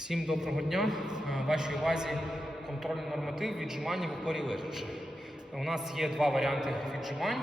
Всім доброго дня. Е, Вашій увазі контрольний норматив віджимання в опорі лежачи. У нас є два варіанти віджимань.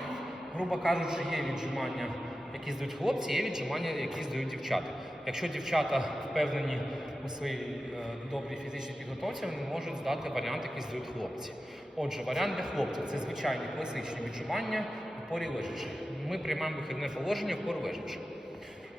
Грубо кажучи, є віджимання, які здають хлопці, є віджимання, які здають дівчата. Якщо дівчата впевнені у своїй е, добрій фізичній підготовці, вони можуть здати варіант, який здають хлопці. Отже, варіант для хлопців це звичайні класичні віджимання в опорі лежачи. Ми приймаємо вихідне положення в опорі лежачи.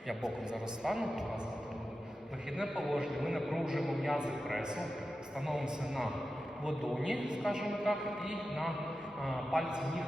Я боком зараз стану. Вихідне положення. Ми напружуємо м'язи пресу, становимося на ладоні, скажімо так, і на а, пальці ніг.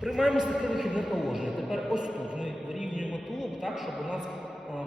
Приймаємо таке вихідне положення. Тепер ось тут ми вирівнюємо тулуб так, щоб у нас а,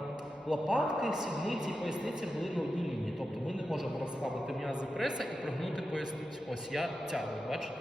лопатки, сідниці і поясниця були на одній лінії. Тобто ми не можемо розслабити м'язи преса і прогнути поясницю. Ось я тягую, бачите?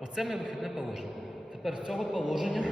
Оце моє вихідне положення. Тепер з цього положення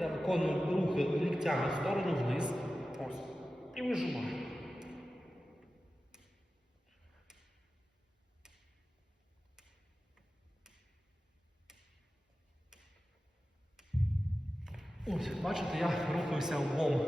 я виконую рухи ліктями в сторону вниз. Ось. І вижимаю. Ось, бачите, я рухаюся лбом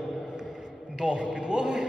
до підлоги.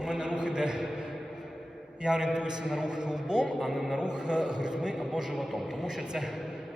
У мене рух іде. Я орієнтуюся на рух лбом, а не на рух е, грудьми або животом. Тому що це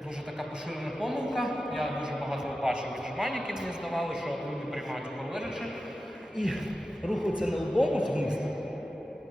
дуже така поширена помилка. Я дуже багато бачив віджимань, які мені здавали, що люди приймають лежачи і рухаються не лбом вниз,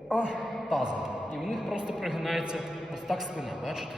а тазом. І у них просто пригинається ось так спина, бачите?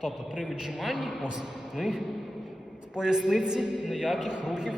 Тобто при віджиманні ось ми в поясниці ніяких рухів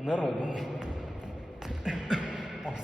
не робимо.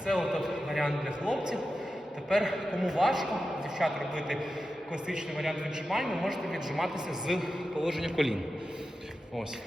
Це от варіант для хлопців. Тепер, кому важко, дівчат робити класичний варіант віджимань, ви можете віджиматися з положення колін. Ось.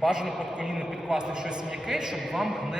Бажано під коліно підкласти щось м'яке, щоб вам не,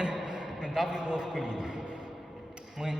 не давлювало в коліно. Ми,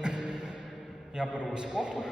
я беру ось кофту,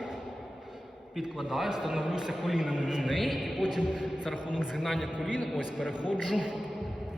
підкладаю, становлюся колінами в неї, і потім за рахунок згинання колін ось переходжу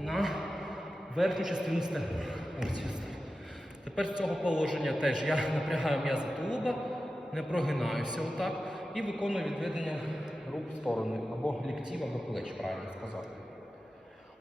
на верхню частину стегна. Тепер з цього положення теж я напрягаю м'язи тулуба, не прогинаюся отак і виконую відведення рук в сторони, або ліктів, або плеч, правильно сказати.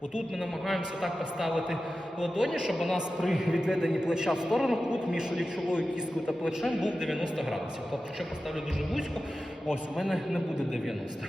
Отут ми намагаємося так поставити ладоні, щоб у нас при відведенні плеча в сторону кут між ліктьовою кісткою та плечем був 90 градусів. Тобто, якщо поставлю дуже вузько, ось у мене не буде 90.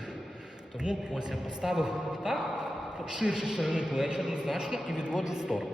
Тому ось я поставив так, ширше ширини плеч однозначно і відводжу в сторону.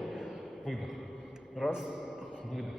Видох. Раз, видох.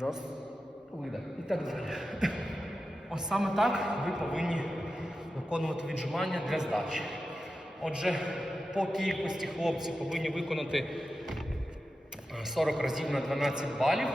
Раз, видох. І так далі. Ось саме так ви повинні виконувати віджимання для здачі. Отже, по кількості хлопці повинні виконати е, 40 разів на 12 балів,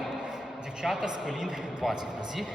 дівчата з колін 20 разів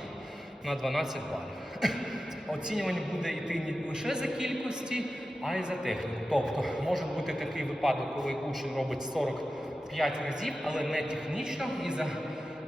на 12 балів. Оцінювання буде йти не лише за кількості, а й за техніку. Тобто може бути такий випадок, коли учень робить 45 разів, але не технічно, і за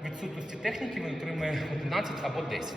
відсутності техніки він отримує 11 або 10.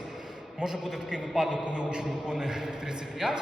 Може бути такий випадок, коли учень виконує 35,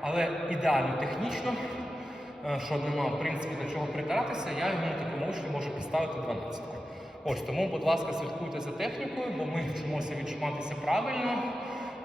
але ідеально технічно, е, що нема в принципі до чого притиратися, я йому на такому можу поставити 12. Ось тому, будь ласка, слідкуйте за технікою, бо ми вчимося віджиматися правильно.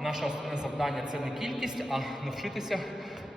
Наше основне завдання це не кількість, а навчитися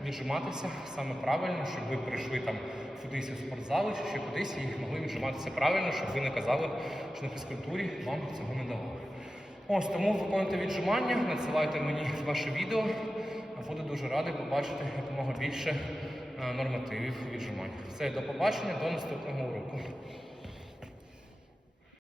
віджиматися саме правильно, щоб ви прийшли там кудись у спортзали чи ще кудись і могли віджиматися правильно, щоб ви не казали, що на фізкультурі вам цього не давали. Ось тому виконуйте віджимання, надсилайте мені ваше відео. Буду дуже радий побачити якомога більше е, нормативів віджимань. Все, до побачення, до наступного уроку.